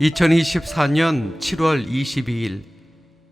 2024년 7월 22일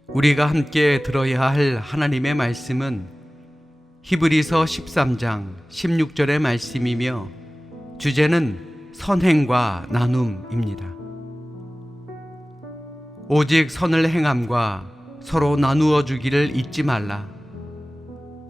우리가 함께 들어야 할 하나님의 말씀은 히브리서 13장 16절의 말씀이며 주제는 선행과 나눔입니다. 오직 선을 행함과 서로 나누어 주기를 잊지 말라.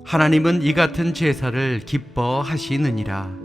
하나님은 이 같은 제사를 기뻐하시느니라.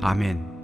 아멘.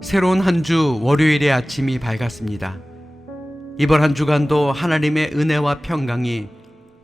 새로운 한 주 월요일의 아침이 밝았습니다. 이번 한 주간도 하나님의 은혜와 평강이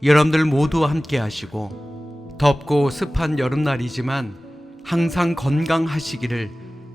여러분들 모두 함께 하시고 덥고 습한 여름날이지만 항상 건강하시기를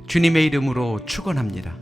주님의 이름으로 축원합니다.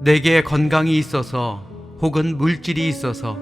내게 건강이 있어서 혹은 물질이 있어서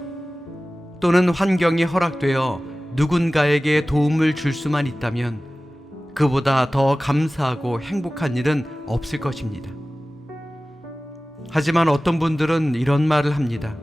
또는 환경이 허락되어 누군가에게 도움을 줄 수만 있다면 그보다 더 감사하고 행복한 일은 없을 것입니다. 하지만 어떤 분들은 이런 말을 합니다.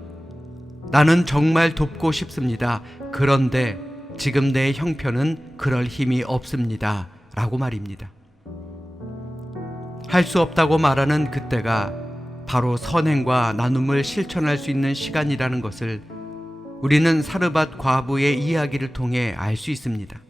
나는 정말 돕고 싶습니다. 그런데 지금 내 형편은 그럴 힘이 없습니다. 라고 말입니다. 할 수 없다고 말하는 그때가 바로 선행과 나눔을 실천할 수 있는 시간이라는 것을 우리는 사르밧 과부의 이야기를 통해 알 수 있습니다.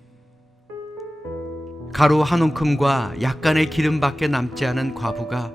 가루 한 움큼과 약간의 기름밖에 남지 않은 과부가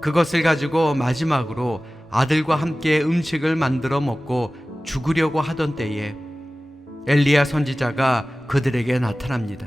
그것을 가지고 마지막으로 아들과 함께 음식을 만들어 먹고 죽으려고 하던 때에 엘리야 선지자가 그들에게 나타납니다.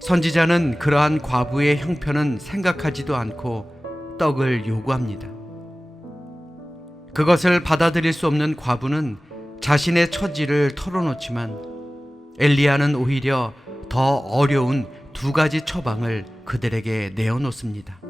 선지자는 그러한 과부의 형편은 생각하지도 않고 떡을 요구합니다. 그것을 받아들일 수 없는 과부는 자신의 처지를 털어놓지만 엘리야는 오히려 더 어려운 두 가지 처방을 그들에게 내어놓습니다.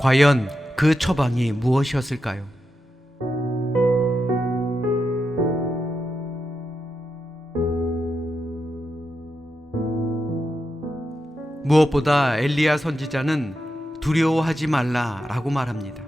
과연 그 처방이 무엇이었을까요? 무엇보다 엘리야 선지자는 두려워하지 말라라고 말합니다.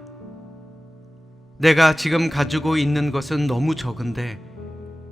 내가 지금 가지고 있는 것은 너무 적은데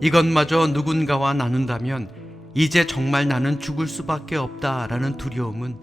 이것마저 누군가와 나눈다면 이제 정말 나는 죽을 수밖에 없다라는 두려움은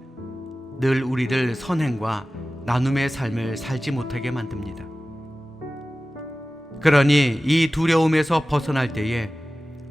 늘 우리를 선행과 나눔의 삶을 살지 못하게 만듭니다. 그러니 이 두려움에서 벗어날 때에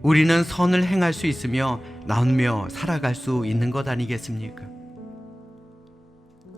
우리는 선을 행할 수 있으며 나누며 살아갈 수 있는 것 아니겠습니까?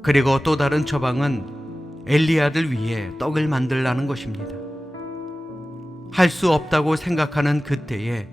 그리고 또 다른 처방은 엘리야들 위해 떡을 만들라는 것입니다. 할 수 없다고 생각하는 그때에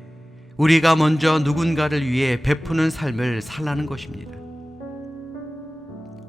우리가 먼저 누군가를 위해 베푸는 삶을 살라는 것입니다.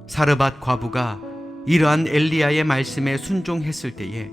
사르밧 과부가 이러한 엘리야의 말씀에 순종했을 때에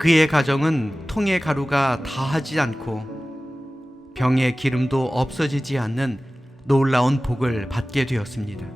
그의 가정은 통의 가루가 다하지 않고 병의 기름도 없어지지 않는 놀라운 복을 받게 되었습니다.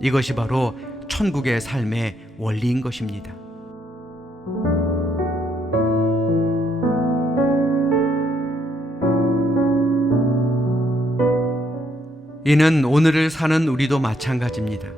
이것이 바로 천국의 삶의 원리인 것입니다. 이는 오늘을 사는 우리도 마찬가지입니다.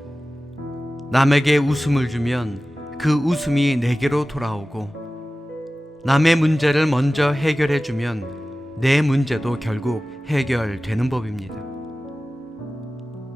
남에게 웃음을 주면 그 웃음이 내게로 돌아오고 남의 문제를 먼저 해결해 주면 내 문제도 결국 해결되는 법입니다.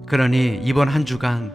그러니 이번 한 주간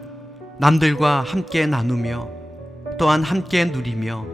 남들과 함께 나누며 또한 함께 누리며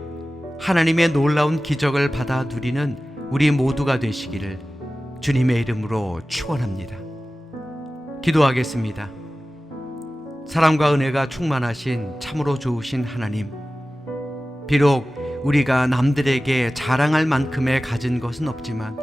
하나님의 놀라운 기적을 받아 누리는 우리 모두가 되시기를 주님의 이름으로 축원합니다. 기도하겠습니다. 사랑과 은혜가 충만하신 참으로 좋으신 하나님. 비록 우리가 남들에게 자랑할 만큼의 가진 것은 없지만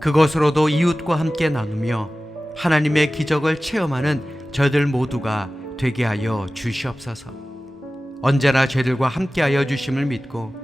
그것으로도 이웃과 함께 나누며 하나님의 기적을 체험하는 저들 모두가 되게 하여 주시옵소서. 언제나 저들과 함께하여 주심을 믿고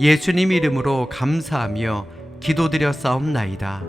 예수님 이름으로 감사하며 기도드려 싸움나이다.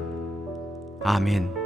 아멘.